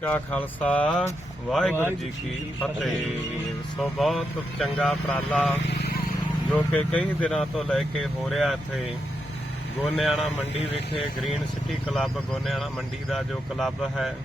ਕਾ ਖਾਲਸਾ, ਵਾਹਿਗੁਰੂ ਜੀ ਕੀ ਫਤਿਹ। ਸੋ ਬਹੁਤ ਚੰਗਾ ਉਪਰਾਲਾ ਜੋ ਕਿ ਕਈ ਦਿਨਾਂ ਤੋਂ ਲੈ ਕੇ ਹੋ ਰਿਹਾ ਇੱਥੇ। ਗੋਨਿਆਣਾ ਮੰਡੀ ਵਿਖੇ ਗ੍ਰੀਨ ਸਿਟੀ ਕਲੱਬ, ਗੋਨਿਆਣਾ ਮੰਡੀ ਦਾ ਜੋ ਕਲੱਬ ਹੈ,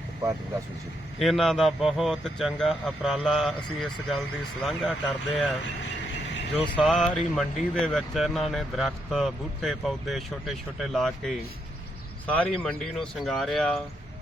ਇਹਨਾਂ ਦਾ ਬਹੁਤ ਚੰਗਾ ਉਪਰਾਲਾ ਅਸੀਂ ਇਸ ਗੱਲ ਦੀ ਸ਼ਲਾਘਾ ਕਰਦੇ ਹਾਂ। ਜੋ ਸਾਰੀ ਮੰਡੀ ਦੇ ਵਿੱਚ ਇਹਨਾਂ ਨੇ ਦਰਖਤ, ਬੂਟੇ, ਪੌਦੇ ਛੋਟੇ ਛੋਟੇ ਲਾ ਕੇ ਸਾਰੀ ਮੰਡੀ ਨੂੰ ਸ਼ਿੰਗਾਰਿਆ।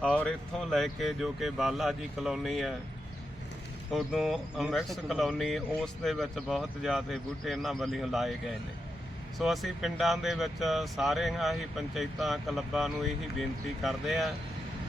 ਔਰ ਇੱਥੋਂ ਲੈ ਕੇ ਜੋ ਕਿ ਬਾਲਾ ਜੀ ਕਲੋਨੀ ਹੈ ਉਦੋਂ ਅਮੈਕਸ ਕਲੋਨੀ। ਉਸ ਦੇ ਵਿੱਚ ਬਹੁਤ ਜ਼ਿਆਦਾ ਬੂਟੇ ਇਹਨਾਂ ਵੱਲੋਂ ਲਾਏ ਗਏ ਨੇ। ਸੋ ਅਸੀਂ ਪਿੰਡਾਂ ਦੇ ਵਿੱਚ ਸਾਰਿਆਂ ਹੀ ਪੰਚਾਇਤਾਂ ਕਲੱਬਾਂ ਨੂੰ ਇਹੀ ਬੇਨਤੀ ਕਰਦੇ ਆ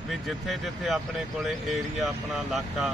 ਵੀ ਜਿੱਥੇ ਜਿੱਥੇ ਆਪਣੇ ਕੋਲੇ ਏਰੀਆ ਆਪਣਾ ਇਲਾਕਾ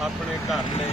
ਆਪਣੇ ਘਰ ਨੇ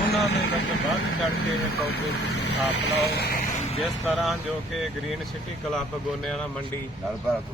ਉਹਨਾਂ ਦੇ ਵਿੱਚ ਵੱਧ ਚੜ ਕੇ ਇਹ ਪੌਦੇ ਆਪ ਲਾਓ। ਜਿਸ ਤਰ੍ਹਾਂ ਜੋ ਕਿ ਗ੍ਰੀਨ ਸਿਟੀ ਕਲੱਬ ਗੋਨਿਆਣਾ ਮੰਡੀ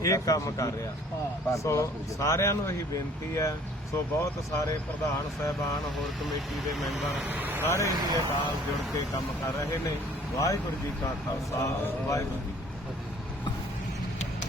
ਇਹ ਕੰਮ ਕਰ ਰਿਹਾ। ਸੋ ਸਾਰਿਆਂ ਨੂੰ ਇਹੀ ਬੇਨਤੀ ਹੈ। ਸੋ ਬਹੁਤ ਸਾਰੇ ਪ੍ਰਧਾਨ ਸਹਿਬਾਨ ਹੋਰ ਕਮੇਟੀ ਦੇ ਮੈਂਬਰ ਸਾਰੇ ਹੀ ਇਹ ਨਾਲ ਜੁੜ ਕੇ ਕੰਮ ਕਰ ਰਹੇ ਨੇ। ਵਾਹਿਗੁਰੂ ਜੀ ਕਾ ਖਾਲਸਾ ਵਾਹਿਗੁਰੂ ਜੀ।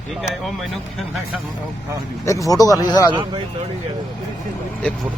ਠੀਕ ਹੈ ਉਹ ਮੈਨੂੰ ਮੈਂ ਕੰਮ ਔਖਾ ਹੋ ਜੂ ਇੱਕ ਫੋਟੋ ਕਰ ਲਈਏ ਸਰ ਆਜੋ। ਬਈ ਥੋੜੀ ਜਿਹੀ। ਇੱਕ ਫੋਟੋ।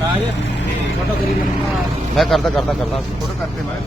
ਰਾਜ। ਫੋਟੋ ਕਰੀ ਮੈਂ ਕਰਦਾ ਕਰਦਾ ਕਰਦਾ। ਫੋਟੋ ਕਰਤੇ ਮੈਂ।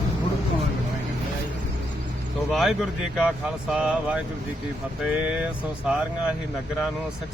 ਸੋ ਵਾਹਿਗੁਰੂ ਜੀ ਕਾ ਖਾਲਸਾ, ਵਾਹਿਗੁਰੂ ਜੀ ਕੀ ਫਤਿਹ। ਸੋ ਸਾਰੀਆਂ ਹੀ ਨਗਰਾਂ ਨੂੰ ਸਿੱਖ